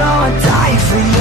know I'd die for you.